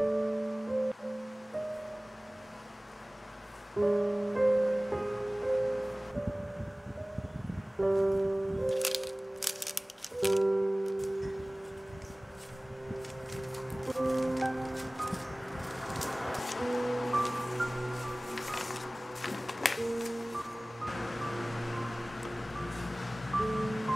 thank you.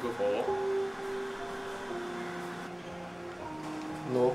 For? No.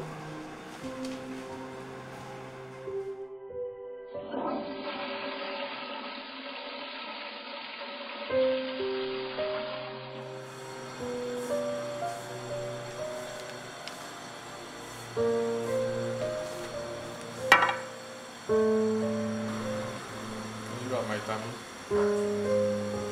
You got my tummy.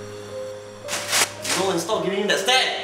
No and stop giving me that stare!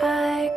I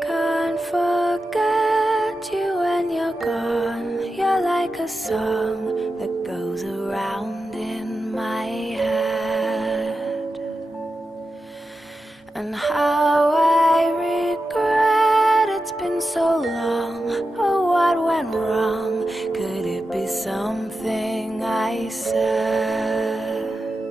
And how I regret it's been so long. Oh, what went wrong? Could it be something I said?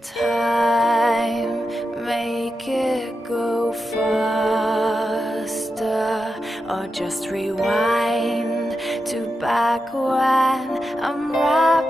Time, make it go faster, or just rewind to back when I'm right.